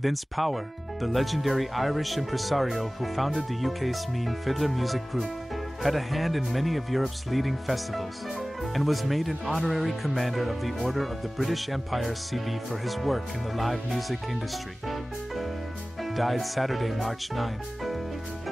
Vince Power, the legendary Irish impresario who founded the UK's Mean Fiddler Music Group, had a hand in many of Europe's leading festivals, and was made an honorary commander of the Order of the British Empire CB for his work in the live music industry. Died Saturday, March 9.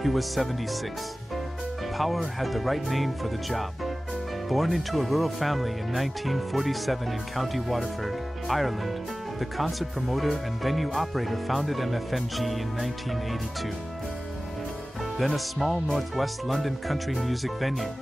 He was 76. Power had the right name for the job. Born into a rural family in 1947 in County Waterford, Ireland, the concert promoter and venue operator founded MFMG in 1982. Then a small northwest London country music venue.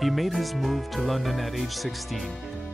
He made his move to London at age 16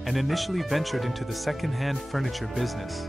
and initially ventured into the second hand furniture business.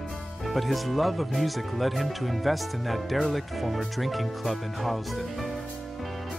But his love of music led him to invest in that derelict former drinking club in Harlesden.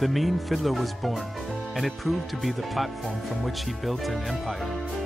The Mean Fiddler was born, and it proved to be the platform from which he built an empire.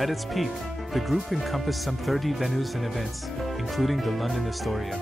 At its peak, the group encompassed some 30 venues and events, including the London Astoria,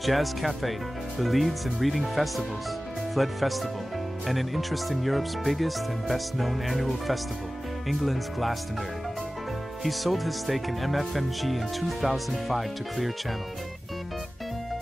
Jazz Cafe, the Leeds and Reading Festivals, Flood Festival, and an interest in Europe's biggest and best known annual festival, England's Glastonbury. He sold his stake in MFMG in 2005 to Clear Channel.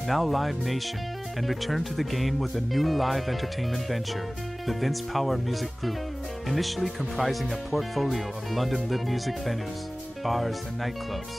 Now Live Nation, and returned to the game with a new live entertainment venture, the Vince Power Music Group, initially comprising a portfolio of London live music venues, bars, and nightclubs.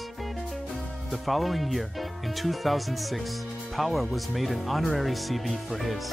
The following year, in 2006, Power was made an honorary CB for his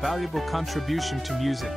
valuable contribution to music.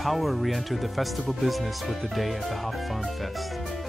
Power re entered the festival business with the day at the Hop Farm Fest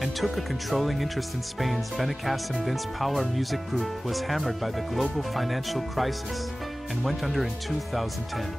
and took a controlling interest in Spain's Benicassim Vince Power Music Group was hammered by the global financial crisis and went under in 2010.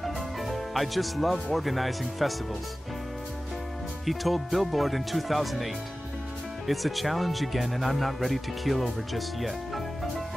I just love organizing festivals. He told Billboard in 2008. It's a challenge again, and I'm not ready to keel over just yet.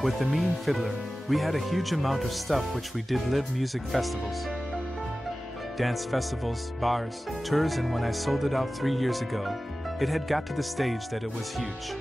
With the Mean Fiddler, we had a huge amount of stuff which we did live music festivals, dance festivals, bars, tours, and when I sold it out three years ago, it had got to the stage that it was huge.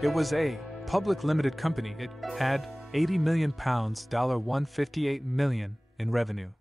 It was a public limited company. It had 80 million pounds, dollar 158 million in revenue.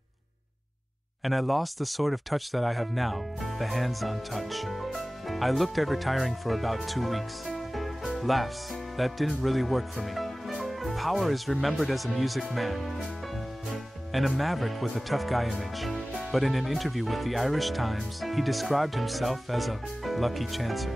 And I lost the sort of touch that I have now, the hands-on touch. I looked at retiring for about 2 weeks. Laughs, that didn't really work for me. Power is remembered as a music man and a maverick with a tough guy image. But in an interview with the Irish Times, he described himself as a lucky chancer.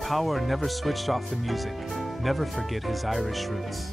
Power never switched off the music, never forget his Irish roots.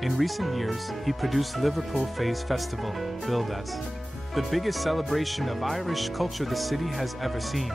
In recent years, he produced Liverpool Phase Festival, billed as the biggest celebration of Irish culture the city has ever seen.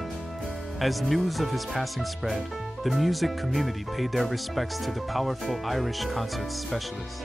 As news of his passing spread, the music community paid their respects to the powerful Irish concerts specialist.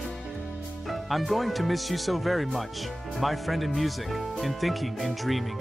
I'm going to miss you so very much, my friend in music, in thinking, in dreaming.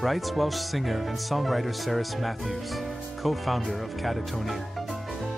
Writes Welsh singer and songwriter Cerys Matthews, co founder of Catatonia.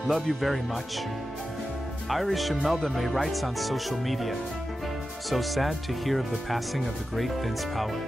Love you very much. Irish Imelda May writes on social media. So sad to hear of the passing of the great Vince Power.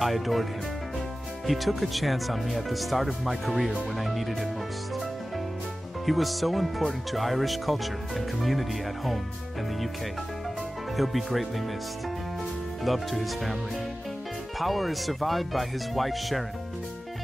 I adored him. He took a chance on me at the start of my career when I needed it most. He was so important to Irish culture and community at home and the UK. He'll be greatly missed. Love to his family. Power is survived by his wife Sharon.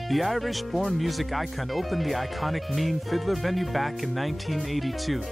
The Irish born music icon opened the iconic Mean Fiddler venue back in 1982.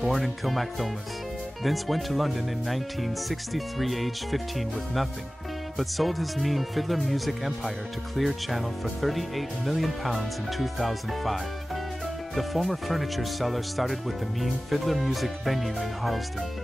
Born in Kilmacthomas, Vince went to London in 1963, aged 15 with nothing, but sold his Mean Fiddler music empire to Clear Channel for £38 million in 2005. The former furniture seller started with the Mean Fiddler music venue in Harlesden,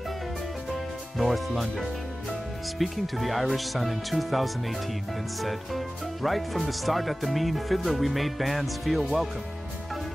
North London. Speaking to the Irish Sun in 2018, Vince said, Right from the start at the Mean Fiddler, we made bands feel welcome.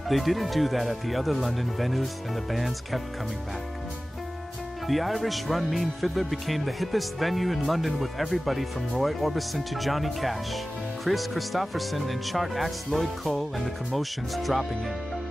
They didn't do that at the other London venues, and the bands kept coming back. The Irish run Mean Fiddler became the hippest venue in London with everybody from Roy Orbison to Johnny Cash, Kris Kristofferson, and chart acts Lloyd Cole and the Commotions dropping in.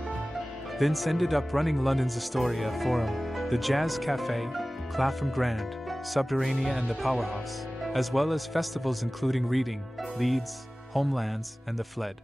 Vince ended up running London's Astoria Forum, the Jazz Cafe, Clapham Grand, Subterranea, and the Powerhouse, as well as festivals including Reading, Leeds, Homelands, and the Fleadh.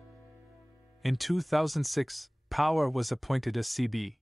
In 2006, Power was appointed as CB.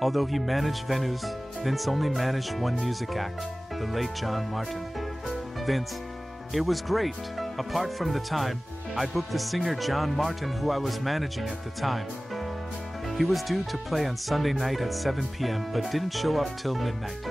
Although he managed venues, Vince only managed one music act, the late John Martyn. Vince, it was great, apart from the time, I booked the singer John Martyn who I was managing at the time. He was due to play on Sunday night at 7 p.m. but didn't show up till midnight.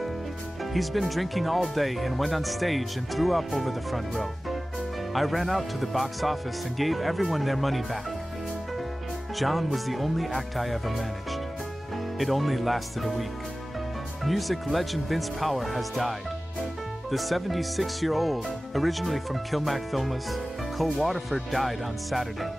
He's been drinking all day and went on stage and threw up over the front row. I ran out to the box office and gave everyone their money back. John was the only act I ever managed. It only lasted a week. Music legend Vince Power has died. The 76 year old, originally from Kilmacthomas, Co Waterford, died on Saturday.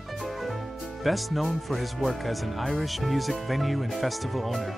Best known for his work as an Irish music venue and festival owner,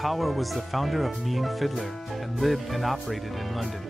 Power was the founder of Mean Fiddler lived and operated in London.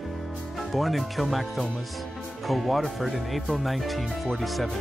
Born in Kilmacthomas, Co Waterford in April 1947,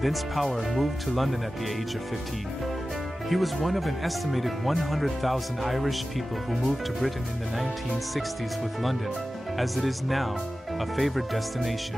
Vince Power moved to London at the age of 15. He was one of an estimated 100,000 Irish people who moved to Britain in the 1960s with London, as it is now, a favored destination.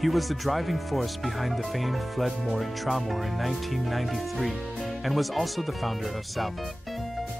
He was the driving force behind the famed Fleadh Mór in Tramore in 1993, and was also the founder of South.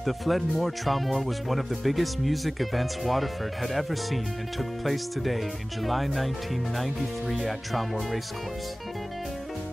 The Fleadh Mór Tramore was one of the biggest music events Waterford had ever seen and took place today in July 1993 at Tramore Racecourse.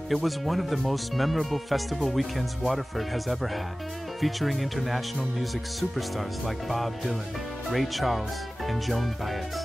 It was one of the most memorable festival weekends Waterford has ever had, featuring international music superstars like Bob Dylan, Ray Charles, and Joan Baez.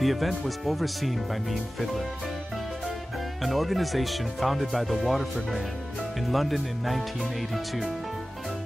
The event was overseen by Mean Fiddler an organization founded by the Waterford Man in London in 1982.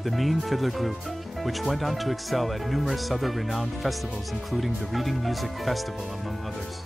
The Mean Fiddler Group, which went on to excel at numerous other renowned festivals, including the Reading Music Festival, among others.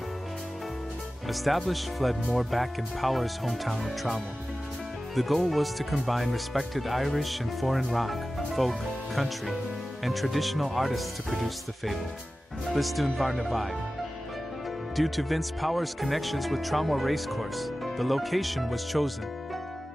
Established Fleadh Mór back in Power's hometown of Tramore. The goal was to combine respected Irish and foreign rock, folk, country, and traditional artists to produce the fabled Lisdoonvarna vibe. Due to Vince Power's connections with Tramore Racecourse, the location was chosen.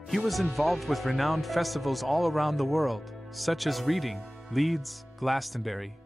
He was involved with renowned festivals all around the world, such as Reading, Leeds, Glastonbury,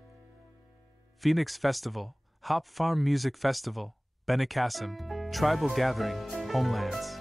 Phoenix Festival, Hop Farm Music Festival, Benicassim, Tribal Gathering, Homelands,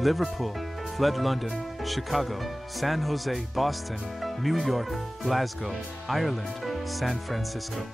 Liverpool, Fleadh London, Chicago, San Jose, Boston, New York, Glasgow, Ireland, San Francisco.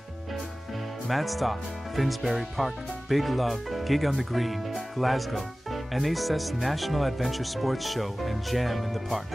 Madstock, Finsbury Park, Big Love, Gig on the Green, Glasgow, NSS National Adventure Sports Show, and Jam in the Park.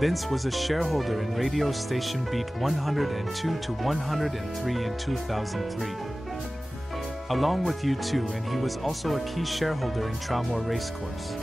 Vince was a shareholder in radio station Beat 102 to 103 in 2003. Along with U2, and he was also a key shareholder in Tramore Racecourse.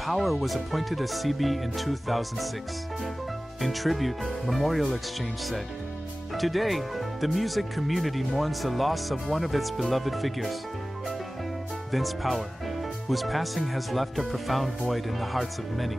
Power was appointed as CB in 2006. In tribute, Memorial Exchange said, Today, the music community mourns the loss of one of its beloved figures, Vince Power, whose passing has left a profound void in the hearts of many.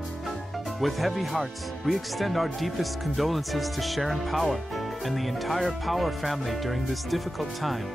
With heavy hearts, we extend our deepest condolences to Sharon Power and the entire Power family during this difficult time.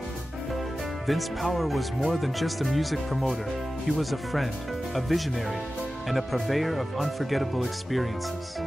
Vince Power was more than just a music promoter, he was a friend, a visionary, and a purveyor of unforgettable experiences.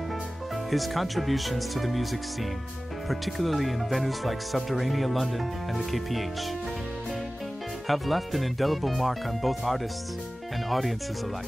His contributions to the music scene, particularly in venues like Subterranea London and the KPH, have left an indelible mark on both artists and audiences alike.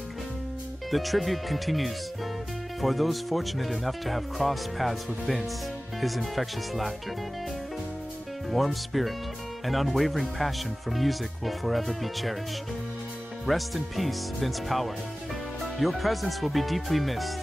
The tribute continues. For those fortunate enough to have crossed paths with Vince, his infectious laughter, warm spirit, and unwavering passion for music will forever be cherished. Rest in peace, Vince Power. Your presence will be deeply missed,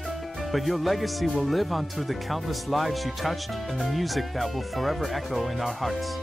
but your legacy will live on through the countless lives you touched and the music that will forever echo in our hearts.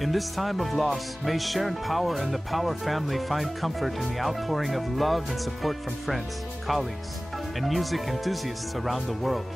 In this time of loss, may Sharon Power and the Power family find comfort in the outpouring of love and support from friends, colleagues, and music enthusiasts around the world.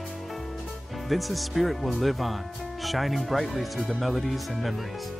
Vince's spirit will live on, shining brightly through the melodies and memories.